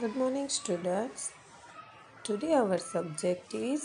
Good morning, students. Today, our subject is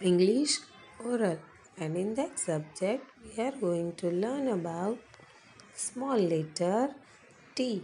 English Oral, and in that subject, we are going to learn about small letter T.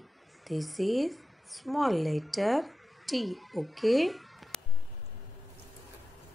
This is small letter T, okay?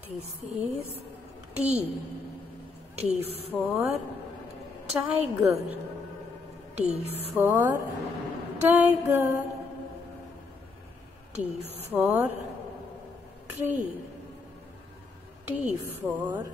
This is T. T for tiger. T for tiger. T for tree. T for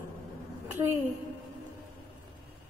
tree.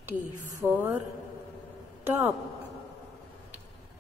T for top.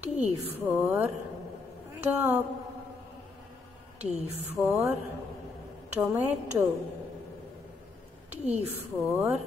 T for top. T for tomato. T for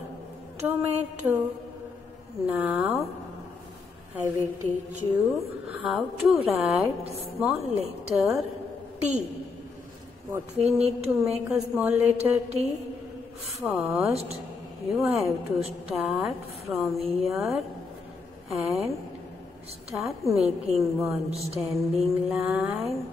tomato. Now I will teach you how to write small letter T. What we need to make a small letter T? First, you have to start from here and start making one standing line,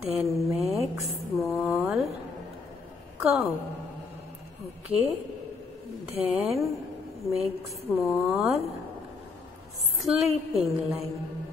then make small curve. Okay, then make small sleeping line.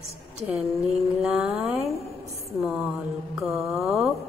Standing line small curve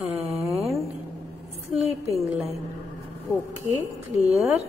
and sleeping line. Okay clear?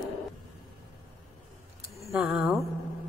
Now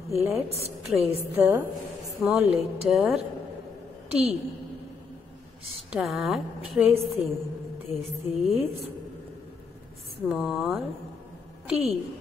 let's trace the small letter t. Start tracing. This is small t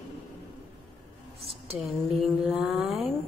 standing line,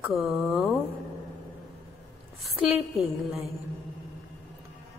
curve, sleeping line,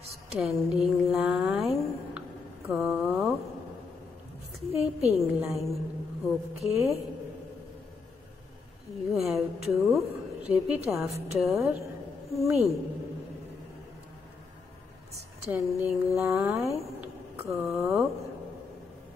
standing line, curve, sleeping line. Okay, you have to repeat after me. Standing line, curve,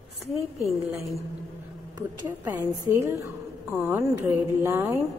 sleeping line. Put your pencil on red line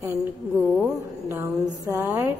and go downside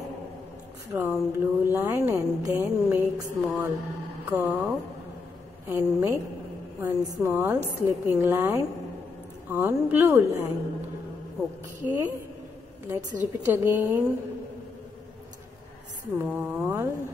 from blue line and then make small curve and make one small slipping line on blue line. Okay, let's repeat again. Small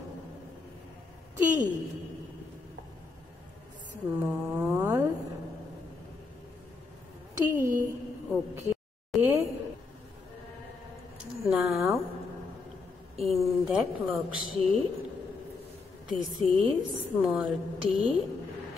T. Small T. Okay. Now, in that worksheet, this is small t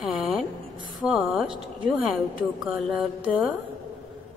and first you have to color the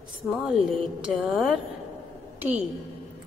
small letter T.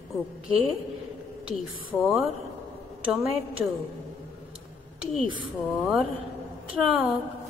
Okay. T for tomato. T for truck.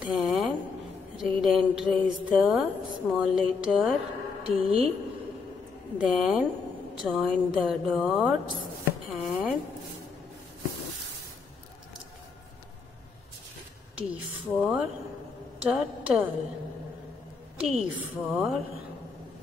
Then read and trace the small letter T. Then join the dots and T for turtle. T for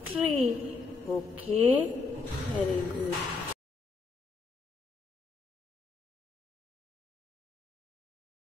tree. Okay, very good.